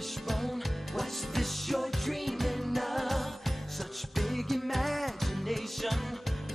wishbone. What's this you're dreaming of? Such big imagination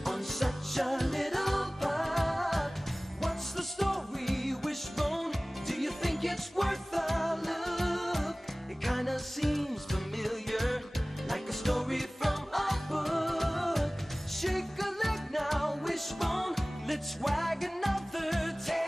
on such a little bud. What's the story, wishbone? Do you think it's worth a look? It kinda seems familiar, like a story from a book. Shake a leg now, wishbone. Let's wag another tail.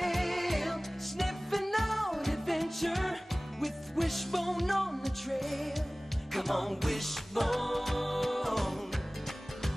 Wishbone on the trail. Come on, wishbone.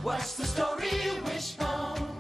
What's the story, wishbone?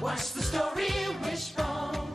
What's the story, wishbone?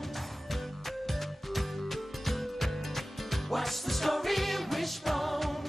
What's the story, wishbone?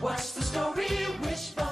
What's the story, wishbone?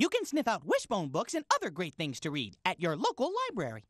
You can sniff out Wishbone books and other great things to read at your local library.